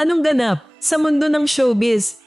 Anong ganap sa mundo ng showbiz?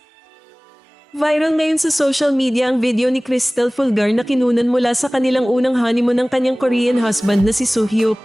Viral ngayon sa social media ang video ni Crystal Fulgar na kinunan mula sa kanilang unang honeymoon ng kanyang Korean husband na si Soo-hyuk.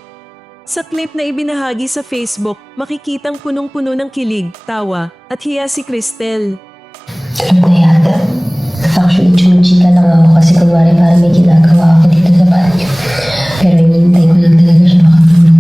Sa clip na ibinahagi sa Facebook, makikitang punong-puno ng kilig, tawa, at hiya si Crystal. Ano na yata? Actually, chumchika lang ako kasi kunwari parang may ginagawa ako dito sa banyo. Pero hinihintay ko lang talaga siya makatulog.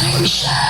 I'm shy.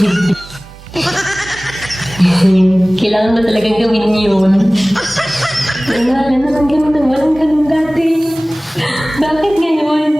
Kailangan mo talagang gawin yun. Wala na lang ganun na walang ganun dati. Bakit ngayon?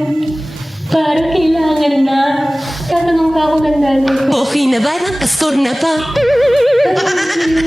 Parang kailangan na. Tatanong ka ako ng nanay ko. Okay na ba? Pastor na ba?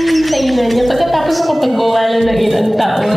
Hintayin na niya pagkatapos ako pagbawalan ng ilang taon.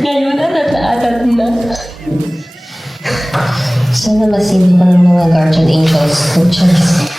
Ngayon, atat na atat na. Sana masin ko ng mga guardian angels, coaches.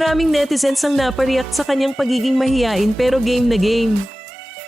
Maraming netizens ang napariyak sa kanyang pagiging mahiyain pero game na game.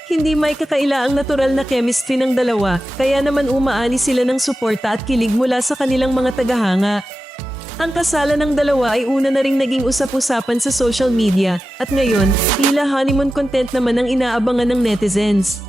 Hindi may kakaila ang natural na chemistry ng dalawa, kaya naman umaani sila ng suporta at kilig mula sa kanilang mga tagahanga. Ang kasalan ng dalawa ay una na ring naging usap-usapan sa social media at ngayon, tila honeymoon content naman ang inaabangan ng netizens.